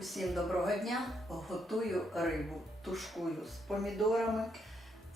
Усім доброго дня! Готую рибу. Тушкую з помідорами,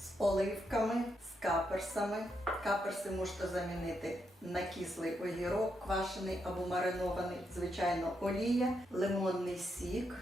з оливками, з каперсами. Каперси можете замінити на кислий огірок, квашений або маринований, звичайно, олія, лимонний сік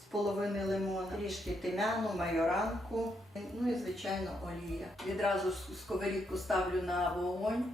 з половини лимона, трішки тим'яну, майоранку, ну і звичайно олія. Відразу сковорідку ставлю на вогонь,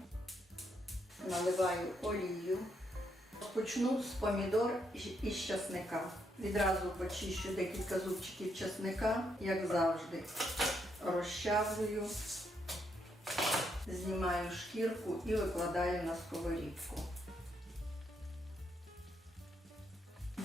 наливаю олію. Почну з помідор і з часника. Відразу почищу декілька зубчиків часника, як завжди. Розчавлюю, знімаю шкірку і викладаю на сковорідку.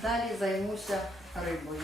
Далі займуся рибою.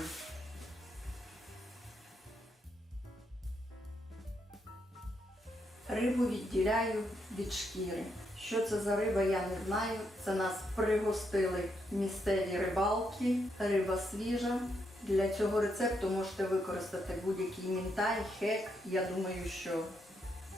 Рибу відділяю від шкіри. Що це за риба, я не знаю. Це нас пригостили місцеві рибалки, риба свіжа. Для цього рецепту можете використати будь-який мінтай, хек. Я думаю, що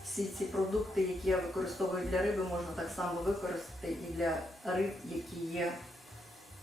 всі ці продукти, які я використовую для риби, можна так само використати і для риб, які є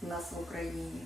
в нас в Україні.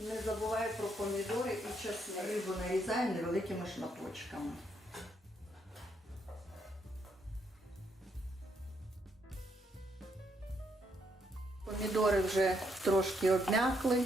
Не забуваю про помідори і чесник. Рибу нарізаю невеликими шматочками. Помідори вже трошки обмякли,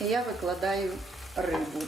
і я викладаю рибу.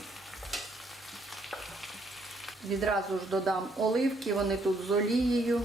Відразу ж додам оливки, вони тут з олією.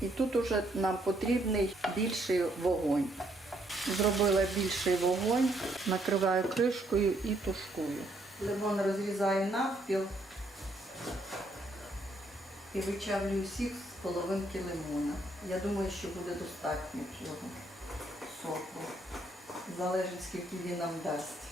І тут уже нам потрібний більший вогонь. Зробила більший вогонь, накриваю кришкою і тушкую. Лимон розрізаю навпіл і вичавлюю сік з половинки лимона. Я думаю, що буде достатньо цього соку. Залежить, скільки він нам дасть.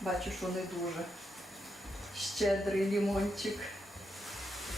Бачу, що не дуже щедрий лимончик.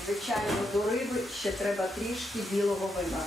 Звичайно, до риби ще треба трішки білого вина.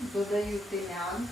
Додаю тим'ян.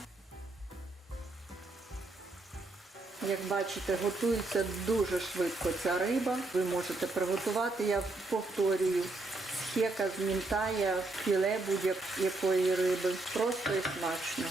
Як бачите, готується дуже швидко ця риба. Ви можете приготувати, я повторюю, з хека, з мінтая, філе будь-якої риби. Просто і смачно.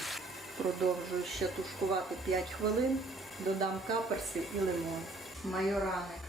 Продовжую ще тушкувати 5 хвилин, додам каперси і лимон. Майораник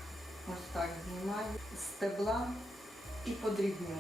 ось так знімаю з стебла і подрібню.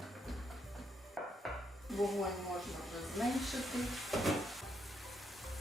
Вогонь можна вже зменшити.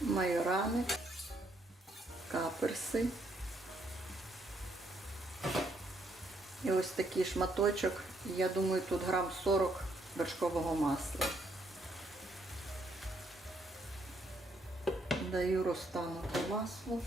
Майораник, каперси. І ось такий шматочок, я думаю, тут грам 40 вершкового масла. Даю розтанути масло.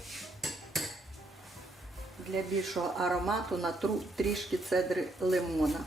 Для більшого аромату натру трішки цедри лимона.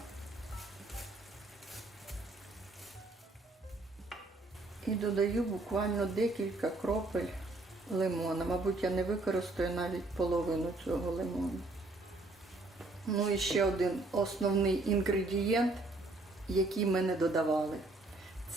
І додаю буквально декілька кропель лимона. Мабуть, я не використаю навіть половину цього лимону. Ну і ще один основний інгредієнт, який ми не додавали.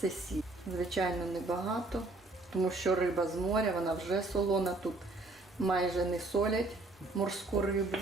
Це сіль. Звичайно, небагато, тому що риба з моря, вона вже солона, тут майже не солять морську рибу.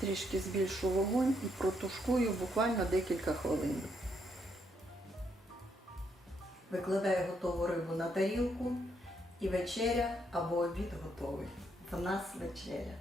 Трішки збільшу вогонь і протушкую буквально декілька хвилин. Викладаю готову рибу на тарілку і вечеря або обід готовий. В нас вечеря.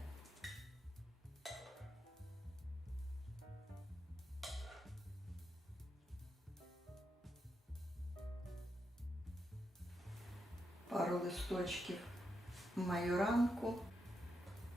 Пару листочків майоранку,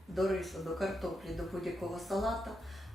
до рису, до картоплі, до будь-якого салата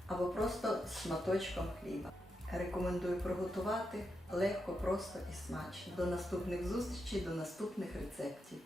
або просто шматочком хліба. Рекомендую приготувати легко, просто і смачно. До наступних зустрічей, до наступних рецептів.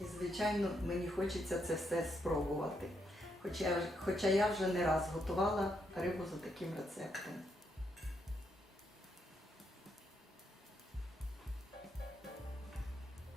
І, звичайно, мені хочеться це все спробувати. Хоча, хоча я вже не раз готувала рибу за таким рецептом.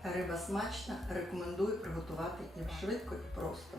Риба смачна, рекомендую приготувати і швидко і просто.